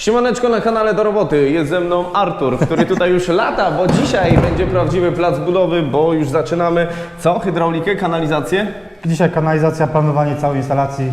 Siemaneczko na kanale do roboty. Jest ze mną Artur, który tutaj już lata, bo dzisiaj będzie prawdziwy plac budowy, bo już zaczynamy co? Hydraulikę, kanalizację? Dzisiaj kanalizacja, planowanie całej instalacji,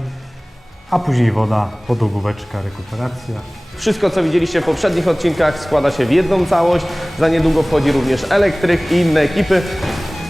a później woda, podłogóweczka, rekuperacja. Wszystko, co widzieliście w poprzednich odcinkach, składa się w jedną całość. Za niedługo wchodzi również elektryk i inne ekipy.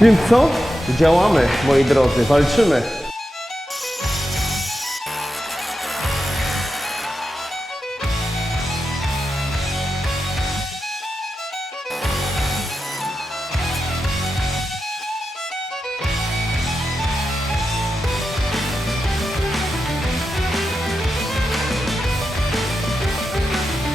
Więc co? Działamy, moi drodzy, walczymy.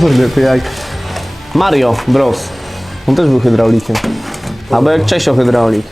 Kurde, to jak Mario Bros. On też był hydraulikiem. Albo jak Czesio hydraulik.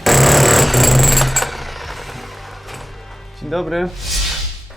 Dzień dobry.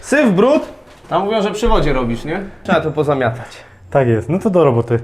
Syf, brud? Tam mówią, że przy wodzie robisz, nie? Trzeba to pozamiatać. Tak jest, no to do roboty.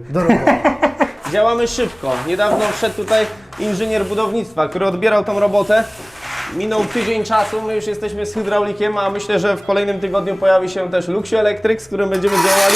Działamy szybko. Niedawno wszedł tutaj inżynier budownictwa, który odbierał tą robotę. Minął tydzień czasu, my już jesteśmy z hydraulikiem, a myślę, że w kolejnym tygodniu pojawi się też Luxio Elektryk, z którym będziemy działali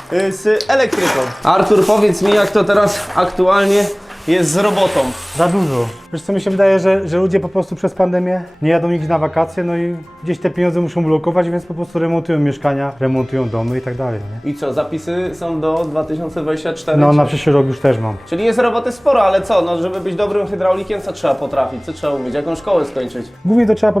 y, z elektryką. Artur, powiedz mi, jak to teraz aktualnie jest z robotą. Za dużo. Wiesz co, mi się wydaje, że, że ludzie po prostu przez pandemię nie jadą nigdzie na wakacje, no i gdzieś te pieniądze muszą blokować, więc po prostu remontują mieszkania, remontują domy i tak dalej, nie? I co, zapisy są do 2024? No czy- na przyszły rok już też mam. Czyli jest roboty sporo, ale co, no żeby być dobrym hydraulikiem, co trzeba potrafić, co trzeba umieć, jaką szkołę skończyć? Głównie to trzeba po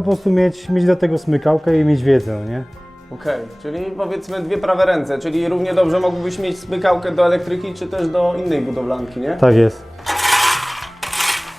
prostu mieć, mieć do tego smykałkę i mieć wiedzę, nie? Okej, czyli powiedzmy dwie prawe ręce, czyli równie dobrze mógłbyś mieć smykałkę do elektryki, czy też do innej budowlanki, nie? Tak jest.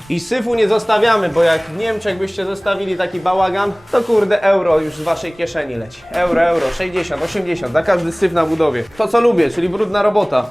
I syfu nie zostawiamy, bo jak w Niemczech byście zostawili taki bałagan, to kurde euro już z waszej kieszeni leci. Euro, euro, 60, 80, za każdy syf na budowie. To co lubię, czyli brudna robota.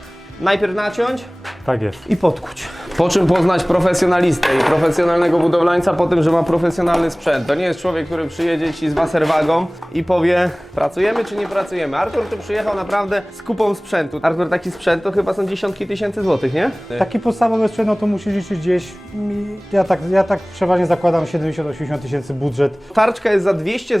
Najpierw naciąć, Tak jest. i podkuć. Po czym poznać profesjonalistę i profesjonalnego budowlańca po tym, że ma profesjonalny sprzęt. To nie jest człowiek, który przyjedzie ci z waserwagą i powie pracujemy czy nie pracujemy. Artur tu przyjechał naprawdę z kupą sprzętu. Artur, taki sprzęt to chyba są dziesiątki tysięcy złotych, nie? Taki podstawowy sprzęt, no to musisz liczyć gdzieś, mi- ja tak, ja tak przeważnie zakładam 70-80 tysięcy budżet. Tarczka jest za 200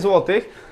złotych.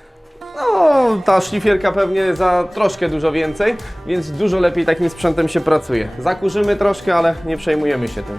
No, ta szlifierka pewnie za troszkę dużo więcej, więc dużo lepiej takim sprzętem się pracuje. Zakurzymy troszkę, ale nie przejmujemy się tym.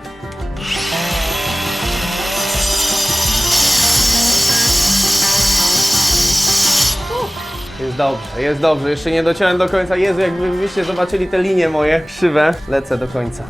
Jest dobrze, jest dobrze. Jeszcze nie dociąłem do końca. Jezu, jakby byście zobaczyli te linie moje krzywe. Lecę do końca.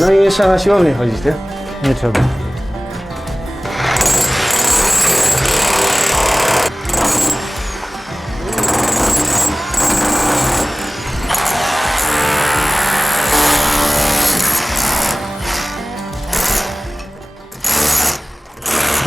No i trzeba na siłownię chodzić, nie? Nie trzeba.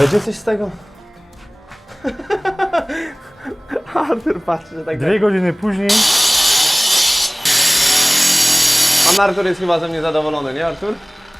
Będzie coś z tego? Artur patrzy, że tak Dwie godziny później Pan Artur jest chyba ze mnie zadowolony, nie Artur?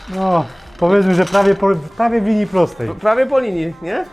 No, powiedzmy, że prawie, po, prawie w linii prostej. Prawie po linii, nie?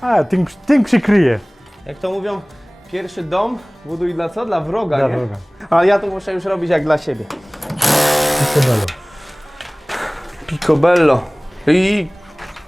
A, tym, tym przykryje. Jak to mówią, pierwszy dom buduj dla co? Dla wroga, Dla nie? wroga. Ale ja to muszę już robić jak dla siebie. Picobello. Picobello. I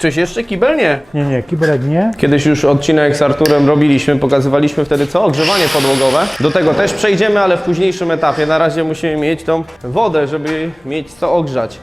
coś jeszcze? Kibel? Nie. Nie, nie, kibelek nie. Kiedyś już odcinek z Arturem robiliśmy, pokazywaliśmy wtedy co? Ogrzewanie podłogowe. Do tego też przejdziemy, ale w późniejszym etapie. Na razie musimy mieć tą wodę, żeby mieć co ogrzać.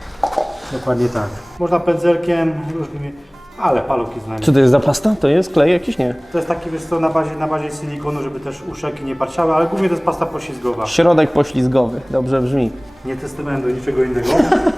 Dokładnie tak. Można pędzelkiem, różnymi, ale paluki znajdę. Co to jest za pasta? To jest klej jakiś? Nie. To jest taki, wiesz co, na bazie, na bazie silikonu, żeby też uszeki nie parciały, ale głównie to jest pasta poślizgowa. Środek poślizgowy. Dobrze brzmi. Nie testowałem do niczego innego.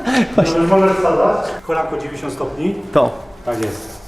Możesz wsadzać. Kolanko 90 stopni. To. Tak jest.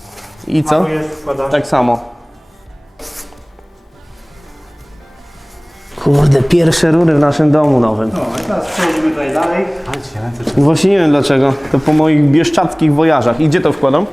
I co? Malujesz, wkładasz. Tak samo. Kurde, pierwsze rury w naszym domu nowym. No i teraz przechodzimy tutaj dalej. Ale ręce Właśnie nie wiem dlaczego. To po moich bieszczadzkich wojażach. I gdzie to wkładam?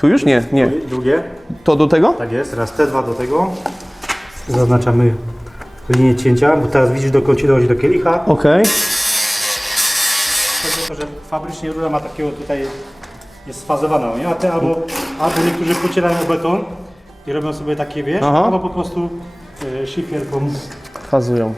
Tu już? Nie, nie. Drugie. To do tego? Tak jest, teraz te dwa do tego. Zaznaczamy linię cięcia, bo teraz widzisz dokąd ci dochodzi do kielicha. Okej. Chodzi o to, że fabrycznie rura ma takiego tutaj, jest sfazowana, nie? A te albo, albo niektórzy pocierają beton i robią sobie takie, wiesz, Aha. albo po prostu y, szlifierką Fazują.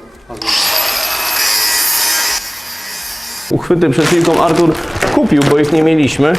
Uchwyty przed chwilką Artur kupił, bo ich nie mieliśmy.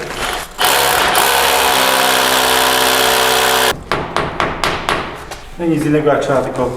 No i nic innego, jak trzeba tylko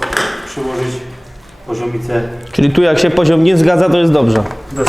przyłożyć poziomicę Czyli tu jak się poziom nie zgadza, to jest dobrze. do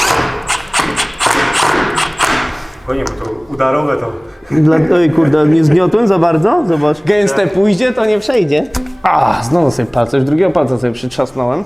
O nie, bo to udarowe to... Dla... Oj kurde, nie zgniotłem za bardzo? Zobacz. Gęste pójdzie, to nie przejdzie. A, znowu sobie palce, już drugiego palca sobie przytrzasnąłem.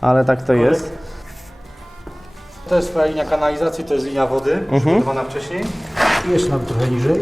Ale tak to jest. To jest twoja linia kanalizacji, to jest linia wody, przygotowana wcześniej. I jeszcze nawet trochę niżej.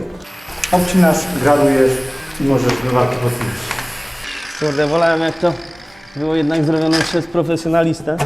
Obcinasz, gradujesz i możesz zmywarki podsunąć. Kurde, wolałem jak to było jednak zrobione przez profesjonalistę.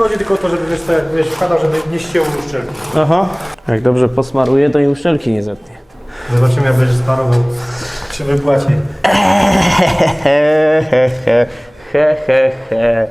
Chodzi tylko o to, żeby wiesz, jak wiesz, wkładał, żeby nie ścięło uszczelki. Aha. Jak dobrze posmaruję, to i uszczelki nie zetnie. Zobaczymy, jak będziesz sparował, czy wypłaci. He, he, he, he, he, he.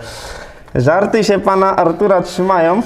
Żarty się pana Artura trzymają.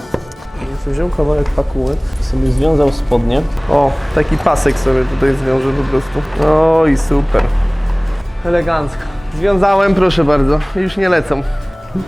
Więc wziął kawałek pakuły i sobie związał spodnie. O, taki pasek sobie tutaj zwiążę po prostu. O i super. Elegancko. Związałem, proszę bardzo. Już nie lecą.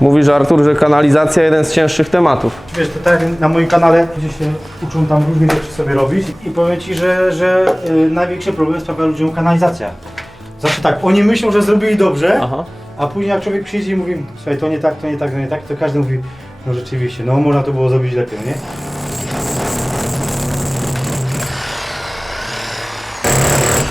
Mówisz Artur, że kanalizacja jeden z cięższych tematów. Wiesz, to tak na moim kanale, gdzie się uczą tam różne rzeczy sobie robić i powiem Ci, że, że y, największy problem sprawia ludziom kanalizacja. Znaczy tak, oni myślą, że zrobili dobrze, Aha. a później jak człowiek przyjdzie i mówi, słuchaj, to nie tak, to nie tak, to nie tak, to każdy mówi, no rzeczywiście, no można to było zrobić lepiej, nie?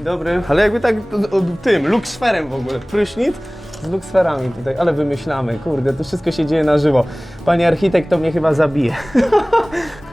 Dzień dobry. Ale jakby tak o, o, tym, luksferem w ogóle, prysznic z luksferami tutaj, ale wymyślamy, kurde, to wszystko się dzieje na żywo. Panie architekt to mnie chyba zabije.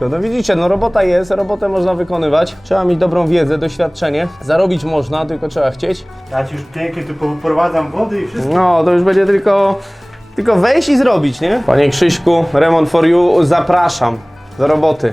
no widzicie, no robota jest, robotę można wykonywać, trzeba mieć dobrą wiedzę, doświadczenie, zarobić można, tylko trzeba chcieć. Ja Ci już pięknie tu poprowadzam wody i wszystko. No, to już będzie tylko, tylko wejść i zrobić, nie? Panie Krzyśku, Remont for You, zapraszam do roboty.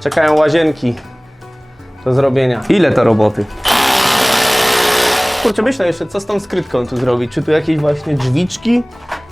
Czekają łazienki do zrobienia. Ile to roboty? Kurczę, myślę jeszcze, co z tą skrytką tu zrobić? Czy tu jakieś właśnie drzwiczki?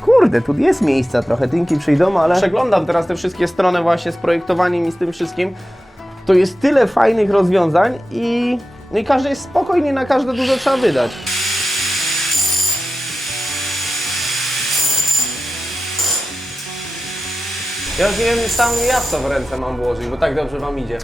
Kurde, tu jest miejsca trochę, tynki przyjdą, ale... Przeglądam teraz te wszystkie strony właśnie z projektowaniem i z tym wszystkim. To jest tyle fajnych rozwiązań i... No i każde jest spokojnie, na każde dużo trzeba wydać. Ja już nie wiem, sam ja w co w ręce mam włożyć, bo tak dobrze wam idzie.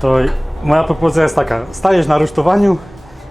To moja propozycja jest taka, stajesz na rusztowaniu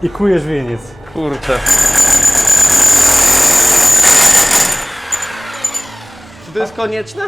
i kujesz wieniec. Kurczę. Czy to jest konieczne?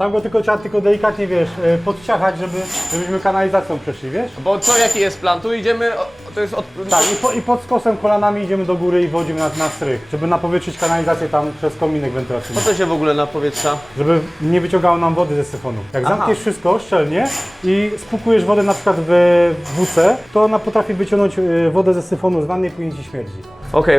Tam go tylko trzeba tylko delikatnie, wiesz, e, podciachać, żeby, żebyśmy kanalizacją przeszli, wiesz? Bo co, jaki jest plan? Tu idziemy, o, to jest od... Tak, i, po, i pod skosem kolanami idziemy do góry i wchodzimy na, na strych, żeby napowietrzyć kanalizację tam przez kominek wentylacyjny. Po co się w ogóle napowietrza? Żeby nie wyciągało nam wody ze syfonu. Jak Aha. zamkniesz wszystko szczelnie i spukujesz wodę na przykład w WC, to ona potrafi wyciągnąć e, wodę ze syfonu z wanny i później ci śmierdzi. Okej,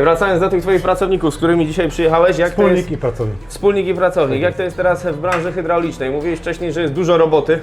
wracając do tych twoich pracowników, z którymi dzisiaj przyjechałeś, jak to Wspólnik jest... i pracownik. Wspólnik i pracownik. Jak to jest teraz w branży hydraulicznej? Mówiłeś wcześniej, że jest dużo roboty,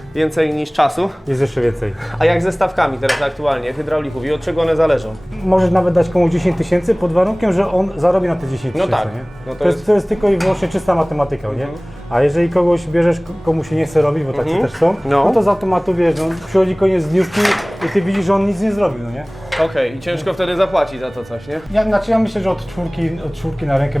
więcej niż czasu. Jest jeszcze więcej. A jak ze stawkami teraz aktualnie hydraulików i od czego one zależą? Możesz nawet dać komuś 10 tysięcy pod warunkiem, że on zarobi na te 10 No tysięcy. tak. nie? No to to, jest, to jest tylko i wyłącznie czysta matematyka, nie? A jeżeli kogoś bierzesz, komu się nie chce robić, bo tacy Mhm. też są, No. no. to z automatu wiesz, no, przychodzi koniec dniówki i ty widzisz, że on nic nie zrobił, no nie? Okej, i ciężko wtedy zapłacić za to coś, nie? Ja, znaczy ja myślę, że od czwórki, od czwórki na rękę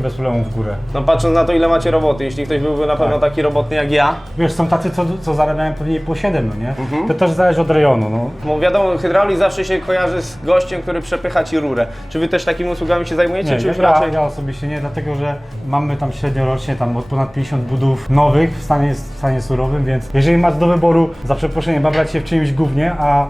bez problemu w górę. No patrząc na to, ile macie roboty, jeśli ktoś byłby na pewno taki robotny jak ja, Wiesz, są tacy, co, co zarabiają pewnie po 7, no nie? Mhm. To też zależy od rejonu, no. bo wiadomo, hydraulik zawsze się kojarzy z gościem, który przepycha ci rurę. Czy wy też takimi usługami się zajmujecie, Nie, czy ja, już raczej... ja osobiście nie, dlatego że mamy tam średnio rocznie tam od ponad 50 budów nowych w stanie, w stanie surowym, więc jeżeli masz do wyboru, za przeproszeniem, babrać się w czymś głównie, a,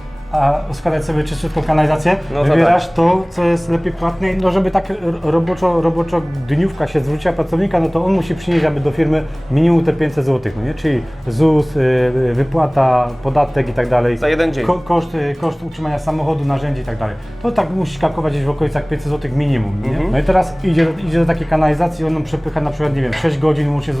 a składać sobie czyściutką kanalizację, No to wybierasz to, co jest lepiej płatne, no żeby tak roboczo, roboczo dniówka się zwróciła pracownika, no to on musi przynieść aby do firmy minimum te 500 zł, no nie? Czyli ZUS, y, wypłata, podatek i tak dalej. Za jeden dzień. Ko- koszt, y, koszt utrzymania samochodu, narzędzi i tak dalej. To tak musisz kalkulować gdzieś w okolicach 500 zł minimum. Nie? Mhm. No i teraz idzie, idzie do takiej kanalizacji, on przepycha na przykład, nie wiem, 6 godzin łącznie z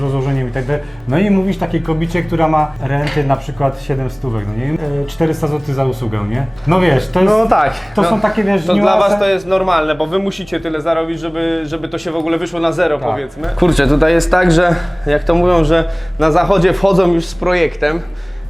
rozłożeniem i tak dalej. No i mówisz takiej kobicie, która ma renty na przykład 7 stówek, no nie? E, 400 zł za usługę, nie? No wiesz, to jest... No tak. To no, są takie, wiesz, To dla was to jest normalne, bo wy musicie tyle zarobić, żeby, żeby to się w ogóle wyszło na zero, Tak. powiedzmy. Kurczę, tutaj jest tak, że jak to mówią, że na zachodzie wchodzą już z projektem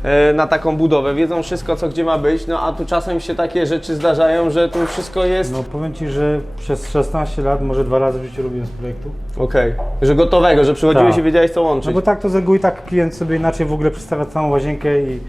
e, na taką budowę, wiedzą wszystko, co gdzie ma być, no a tu czasem się takie rzeczy zdarzają, że tu wszystko jest... No powiem Ci, że przez 16 lat, może dwa razy w życiu robiłem z projektu. Okej. Że gotowego, że przychodziłeś Tak. i wiedziałeś co łączyć. No bo tak to z reguły tak klient sobie inaczej w ogóle przedstawia całą łazienkę i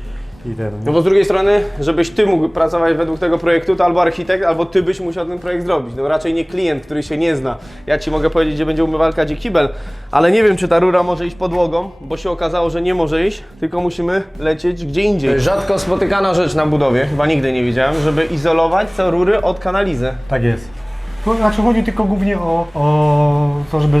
i ten. No bo z drugiej strony, żebyś ty mógł pracować według tego projektu, to albo architekt, albo ty byś musiał ten projekt zrobić. No raczej nie klient, który się nie zna. Ja ci mogę powiedzieć, gdzie będzie umywalka, gdzie kibel, ale nie wiem, czy ta rura może iść podłogą, bo się okazało, że nie może iść, tylko musimy lecieć gdzie indziej. Rzadko spotykana rzecz na budowie, chyba nigdy nie widziałem, żeby izolować co rury od kanalizy. Tak jest. To znaczy chodzi tylko głównie o, o to, żeby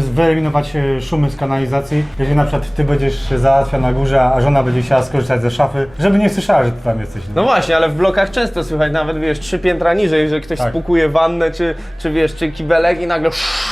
wyeliminować e, szumy z kanalizacji. Jeżeli na przykład ty będziesz załatwiał na górze, a żona będzie chciała skorzystać ze szafy, żeby nie słyszała, że ty tam jesteś. No właśnie, ale w blokach często słychać nawet, wiesz, trzy piętra niżej, że ktoś Tak. spukuje wannę, czy, czy wiesz, czy kibelek i nagle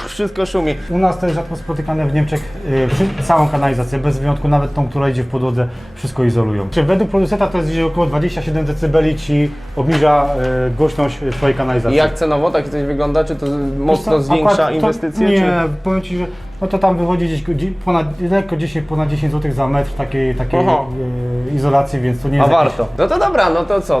wszystko szumi. U nas to jest rzadko spotykane w Niemczech y, przy, całą kanalizację, bez wyjątku nawet tą, która idzie w podłodze, wszystko izolują. Czy według producenta to jest gdzieś około 27 dB ci obniża y, głośność y, twojej I kanalizacji. jak cenowo takie coś wygląda? Czy to mocno Wiesz co, zwiększa akurat to- inwestycje? Nie, Czy... powiem Ci, że no to tam wychodzi gdzieś dzie- ponad, lekko 10, ponad 10 zł za metr takiej, takiej y, izolacji, więc to nie A jest warto. No to dobra, no to co?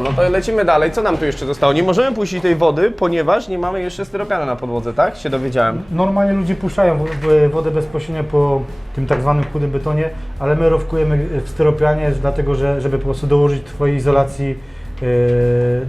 No to lecimy dalej. Co nam tu jeszcze zostało? Nie możemy puścić tej wody, ponieważ nie mamy jeszcze styropianu na podłodze, tak? Się dowiedziałem. Normalnie ludzie puszczają w- w- wodę bezpośrednio po tym tak zwanym chudym betonie, ale my rowkujemy w styropianie, dlatego że żeby po prostu dołożyć Twojej izolacji, yy,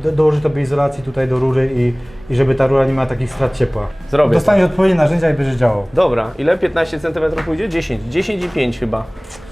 do, dołożyć Tobie izolacji tutaj do rury i, i żeby ta rura nie miała takich strat ciepła. Zrobię. Dostaniesz odpowiednie narzędzia i będziesz działał. Dobra, ile? 15 cm pójdzie? 10. 10 i 5 chyba.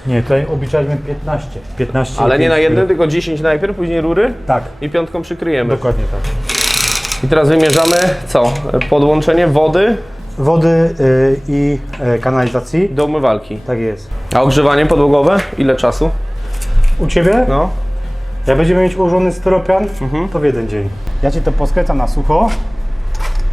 Nie, tutaj obliczaliśmy 15. 15 Ale nie na jednym, tylko 10 najpierw, później rury Tak, i piątką przykryjemy. dokładnie tak. I teraz wymierzamy co? Podłączenie wody Wody yy, i e, kanalizacji. do umywalki. Tak jest. A ogrzewanie podłogowe? Ile czasu? U Ciebie? No. Jak będziemy mieć ułożony styropian, Mhm. to w jeden dzień. Ja Ci to poskręcam na sucho,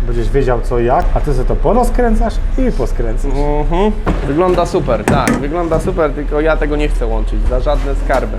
będziesz wiedział co i jak, a Ty sobie to porozkręcasz i poskręcasz. Mhm. Wygląda super, tak, wygląda super, tylko ja tego nie chcę łączyć za żadne skarby.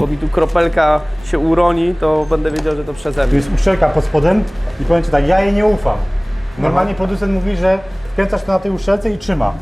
Bo mi tu kropelka się uroni, to będę wiedział, że to przeze Tu mnie. jest uszczelka pod spodem i powiem Ci tak, ja jej nie ufam. Normalnie producent mówi, że wkręcasz to na tej uszczelce i trzyma.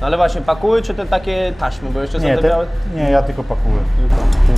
No ale właśnie, pakuły czy te takie taśmy, bo jeszcze są Nie, te białe? nie ja tylko pakuję.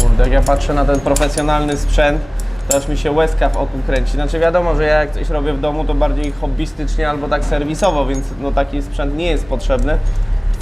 Kurde, jak ja patrzę na ten profesjonalny sprzęt, to aż mi się łezka w oku kręci. Znaczy wiadomo, że ja jak coś robię w domu, to bardziej hobbystycznie albo tak serwisowo, więc no taki sprzęt nie jest potrzebny.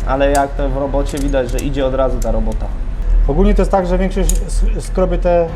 Ale jak to w robocie widać, że idzie od razu ta robota. Ogólnie to jest tak, że większość s- skrobie te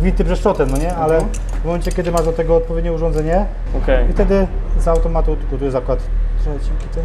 gwinty brzeszczotem, no nie? Ale w momencie, kiedy masz do tego odpowiednie urządzenie Okej. i wtedy z automatu, tylko tu jest zakład trzeci, ten,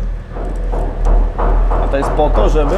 to jest po to, żeby...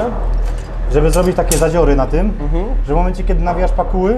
żeby zrobić takie zadziory na tym, Mhm. że w momencie, kiedy nawijasz pakuły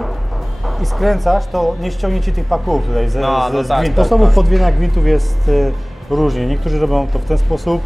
i skręcasz, to nie ściągnie Ci tych pakułów tutaj ze, No, ze no z tak, gwint. tak, Sposobów tak. podwiniania gwintów jest y, różnie. Niektórzy robią to w ten sposób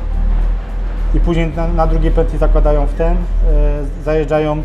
i później na, na drugiej pętli zakładają w ten, y, zajeżdżają,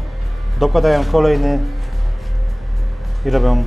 dokładają kolejny i robią.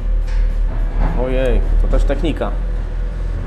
Ojej, to też technika.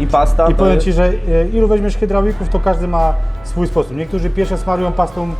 I pasta I to powiem jest... Ci, że y, ilu weźmiesz hydraulików, to każdy ma swój sposób. Niektórzy pierwsze smarują pastą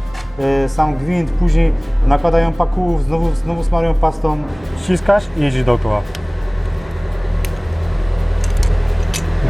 y, sam gwint, później nakładają pakułów, znowu, znowu smarują pastą, ściskasz i jedziesz dookoła.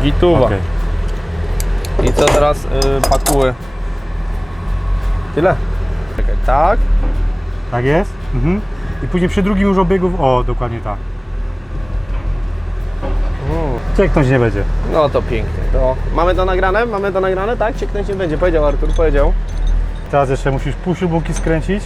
Gituwa. Okej. I co teraz y, pakuły? Tyle? Czekaj, tak? Tak jest? Mhm. I później przy drugim już obiegu, o dokładnie tak. Cieknąć nie będzie. No to pięknie. To mamy to nagrane? Mamy to nagrane? Tak? Cieknąć nie będzie. Powiedział Artur, powiedział. Teraz jeszcze musisz pół śrubunki skręcić.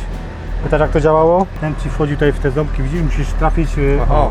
Pytasz jak to działało? Ten ci wchodzi tutaj w te ząbki, widzisz? Musisz trafić, y, Aha.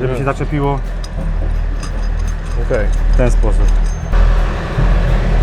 żeby się zaczepiło Okej. w ten sposób.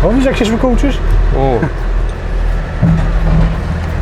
O, widzisz jak się szybko uczysz? U.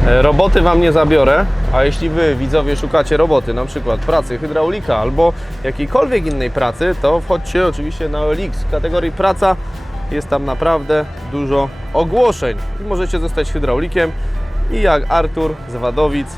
E, Roboty Wam nie zabiorę, a jeśli Wy, widzowie, szukacie roboty, na przykład pracy hydraulika albo jakiejkolwiek innej pracy, to wchodźcie oczywiście na OLX. W kategorii praca jest tam naprawdę dużo ogłoszeń i możecie zostać hydraulikiem i jak Artur z Wadowic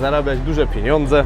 zarabiać duże pieniądze,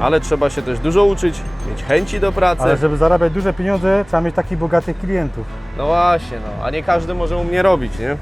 ale trzeba się też dużo uczyć, mieć chęci do pracy. Ale żeby zarabiać duże pieniądze, trzeba mieć takich bogatych klientów. No właśnie, no, a nie każdy może u mnie robić, nie?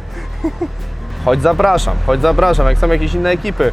Choć zapraszam, choć zapraszam, jak są jakieś inne ekipy,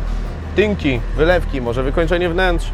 tynki, wylewki, może wykończenie wnętrz.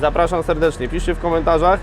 Zapraszam serdecznie, piszcie w komentarzach.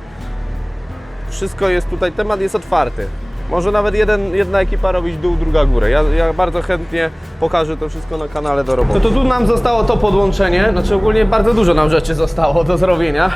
Wszystko jest tutaj, temat jest otwarty. Może nawet jeden, jedna ekipa robić dół, druga górę. Ja, ja bardzo chętnie pokażę to wszystko na kanale do roboty. To, to tu nam zostało to podłączenie, znaczy ogólnie bardzo dużo nam rzeczy zostało do zrobienia.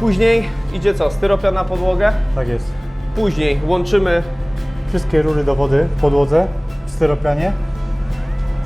Później idzie co? Styropian na podłogę. Tak jest. Później łączymy Wszystkie rury do wody w podłodze, w styropianie.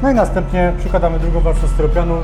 No i następnie przykładamy drugą warstwę styropianu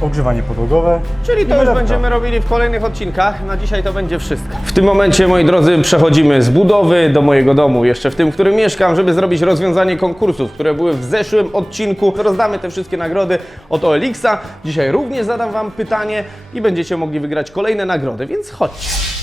ogrzewanie podłogowe. Czyli to już będziemy robili w kolejnych odcinkach. Na dzisiaj to będzie wszystko. W tym momencie, moi drodzy, przechodzimy z budowy do mojego domu, jeszcze w tym, w którym mieszkam, żeby zrobić rozwiązanie konkursów, które były w zeszłym odcinku. Rozdamy te wszystkie nagrody od OLX-a. Dzisiaj również zadam Wam pytanie i będziecie mogli wygrać kolejne nagrody, więc chodźcie.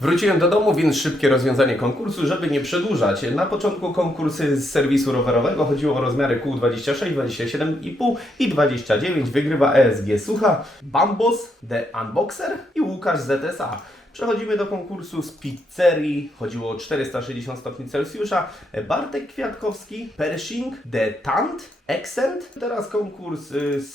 Wróciłem do domu, więc szybkie rozwiązanie konkursu, żeby nie przedłużać. Na początku konkursy z serwisu rowerowego chodziło o rozmiary kół 26, 27,5 i 29. Wygrywa ESG Sucha, Bambos, The Unboxer i Łukasz ZSA. Przechodzimy do konkursu z pizzerii. Chodziło o 460 stopni Celsjusza. Bartek Kwiatkowski, Pershing, The Tant, Accent. Teraz konkurs y, z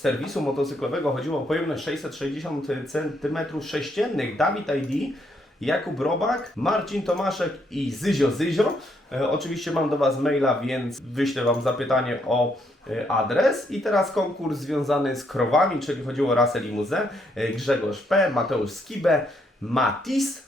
serwisu motocyklowego. Chodziło o pojemność 660 cm3. Dawid ID. Jakub Robak, Marcin Tomaszek i Zyzio Zyzio. E, oczywiście mam do Was maila, więc wyślę Wam zapytanie o e, adres. I teraz konkurs związany z krowami, czyli chodziło o rasę limuzę. E, Grzegorz P., Mateusz Skibę, Matis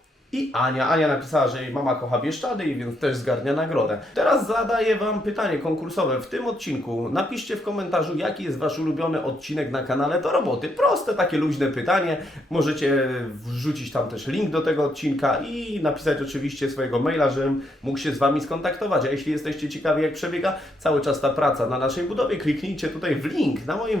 i Ania. Ania napisała, że jej mama kocha Bieszczady i więc też zgarnia nagrodę. Teraz zadaję Wam pytanie konkursowe w tym odcinku. Napiszcie w komentarzu, jaki jest Wasz ulubiony odcinek na kanale do roboty. Proste, takie luźne pytanie. Możecie wrzucić tam też link do tego odcinka i napisać oczywiście swojego maila, żebym mógł się z Wami skontaktować. A jeśli jesteście ciekawi, jak przebiega cały czas ta praca na naszej budowie, kliknijcie tutaj w link na moim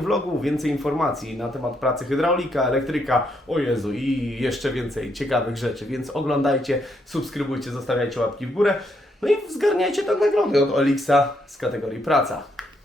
vlogu. Więcej informacji na temat pracy hydraulika, elektryka, o Jezu i jeszcze więcej ciekawych rzeczy. Więc oglądajcie, subskrybujcie, zostawiajcie łapki w górę. No i zgarniajcie te nagrody od Olixa z kategorii praca.